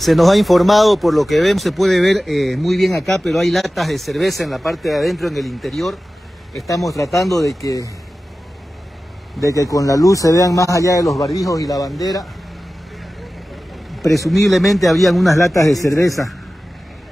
Se nos ha informado, por lo que vemos, se puede ver eh, muy bien acá, pero hay latas de cerveza en la parte de adentro, en el interior. Estamos tratando de que, de que con la luz se vean más allá de los barbijos y la bandera. Presumiblemente habían unas latas de cerveza.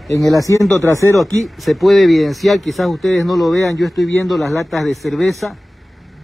En el asiento trasero aquí se puede evidenciar, quizás ustedes no lo vean, yo estoy viendo las latas de cerveza,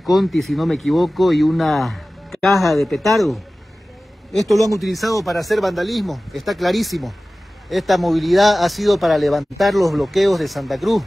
Conti si no me equivoco, y una caja de petardo. Esto lo han utilizado para hacer vandalismo, está clarísimo. Esta movilidad ha sido para levantar los bloqueos de Santa Cruz.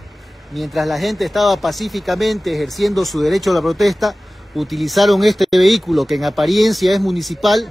Mientras la gente estaba pacíficamente ejerciendo su derecho a la protesta, utilizaron este vehículo que en apariencia es municipal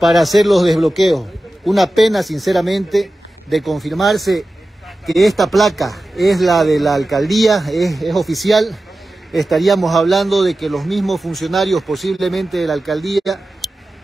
para hacer los desbloqueos. Una pena, sinceramente, de confirmarse que esta placa es la de la alcaldía, es, oficial, estaríamos hablando de que los mismos funcionarios posiblemente de la alcaldía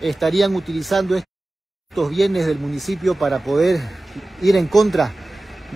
estarían utilizando estos bienes del municipio para poder ir en contra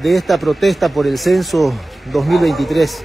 de esta protesta por el censo 2023.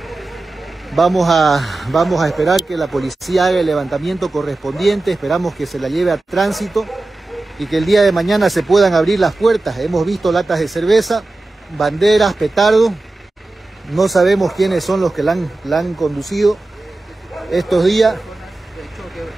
Vamos a, vamos a esperar que la policía haga el levantamiento correspondiente, esperamos que se la lleve a tránsito y que el día de mañana se puedan abrir las puertas. Hemos visto latas de cerveza, banderas, petardos, no sabemos quiénes son los que han, la han conducido estos días,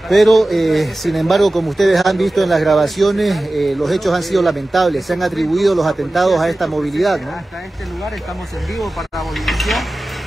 pero eh, sin embargo, como ustedes han visto en las grabaciones, eh, los hechos han sido lamentables. Se han atribuido los atentados a esta movilidad. ¿no? Hasta este lugar estamos en vivo para la movilización.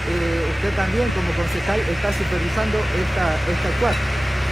Eh, usted también, como concejal, está supervisando esta, esta actual.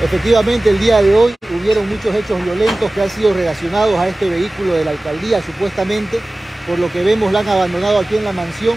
Efectivamente, el día de hoy hubieron muchos hechos violentos que han sido relacionados a este vehículo de la alcaldía, supuestamente. Por lo que vemos, la han abandonado aquí en la mansión.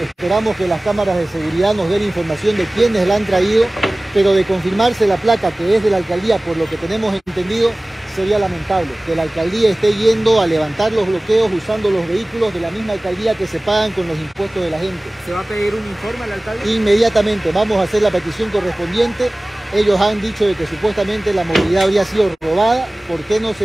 Esperamos que las cámaras de seguridad nos den información de quiénes la han traído pero de confirmarse la placa que es de la alcaldía, por lo que tenemos entendido, sería lamentable que la alcaldía esté yendo a levantar los bloqueos usando los vehículos de la misma alcaldía que se pagan con los impuestos de la gente. ¿Se va a pedir un informe al alcalde? Inmediatamente vamos a hacer la petición correspondiente. Ellos han dicho de que supuestamente la movilidad habría sido robada. ¿Por qué no se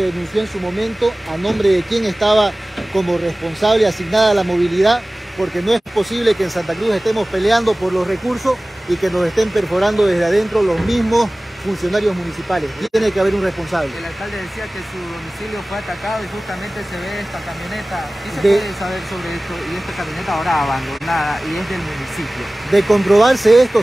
denunció en su momento a nombre de quién estaba como responsable asignada la movilidad? Porque no es posible que en Santa Cruz estemos peleando por los recursos y que nos estén perforando desde adentro los mismos funcionarios municipales. Tiene que haber un responsable. El alcalde decía que su domicilio fue atacado y justamente se ve esta camioneta. ¿Qué se puede saber sobre esto? Y esta camioneta ahora abandonada y es del municipio. De comprobarse esto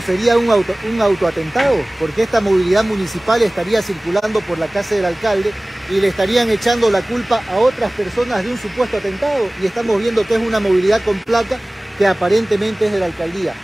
sería un, auto, un autoatentado, porque esta movilidad municipal estaría circulando por la casa del alcalde y le estarían echando la culpa a otras personas de un supuesto atentado. Y estamos viendo que es una movilidad con placa que aparentemente es de la alcaldía.